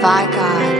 thy God.